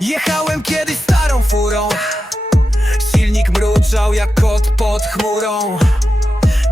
Jechałem kiedyś starą furą. Silnik mruczał jak kot pod chmurą.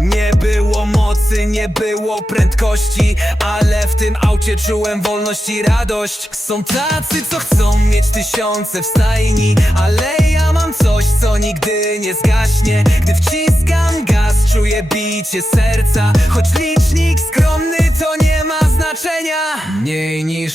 Nie było mocy, nie było prędkości Ale w tym aucie czułem wolność i radość. Są tacy, co chcą mieć tysiące w stajni Ale ja mam coś, co nigdy nie zgaśnie. Gdy wciskam gaz, czuję bicie serca Choć licznik skromny,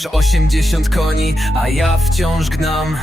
Mniej niż 80 koni, a ja wciąż gnam.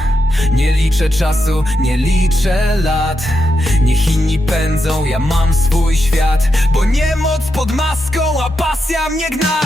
Nie liczę czasu, nie liczę lat. Niech inni pędzą, ja mam swój świat Bo nie moc pod maską, a pasja mnie gna.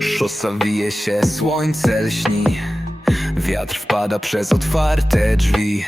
Szosa wije się, słońce lśni Wiatr wpada przez otwarte drzwi.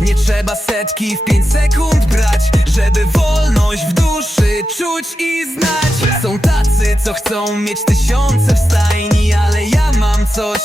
Nie trzeba setki w pięć sekund brać Żeby wolność w duszy czuć i znać. Są tacy, co chcą mieć tysiące w stajni Ale ja mam coś,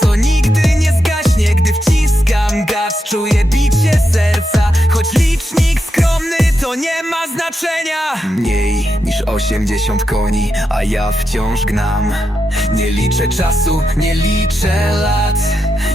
co nigdy nie zgaśnie Gdy wciskam gaz, czuję bicie serca Choć licznik to nie ma znaczenia. Mniej niż 80 koni, a ja wciąż gnam. Nie liczę czasu, nie liczę lat.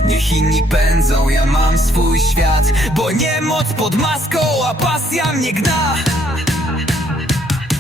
Niech inni pędzą, ja mam swój świat. Bo nie moc pod maską, a pasja mnie gna.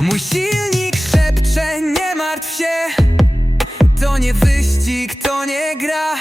Mój silnik szepcze, nie martw się. To nie wyścig, to nie gra.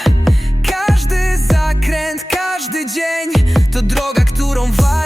Każdy zakręt, każdy dzień To droga, którą warto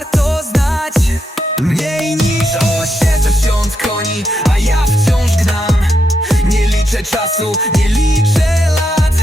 liczę czasu, nie liczę lat.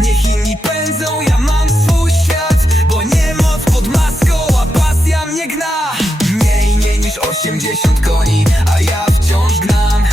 Niech inni pędzą, ja mam swój świat Bo nie moc pod maską, a pasja mnie gna. Mniej, mniej niż 80 koni, a ja wciąż gnam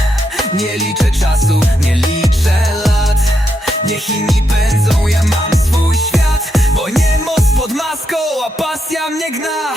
Nie liczę czasu, nie liczę lat. Niech inni pędzą, ja mam swój świat Bo nie moc pod maską, a pasja mnie gna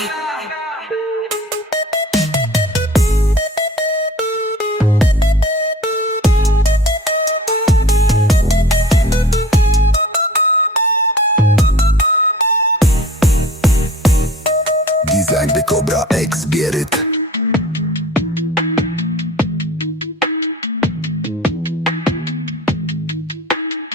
gdy kobra ex-bieryt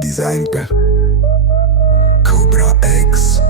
Designka Cobra X.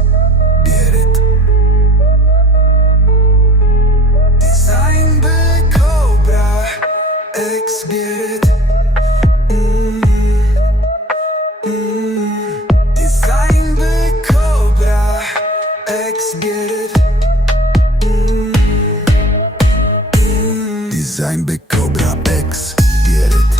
I'm Big Cobra X. Get it.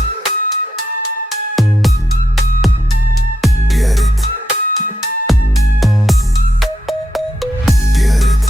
Get it. Get it.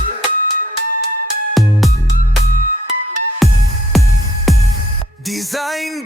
Design